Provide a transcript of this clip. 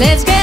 Let's get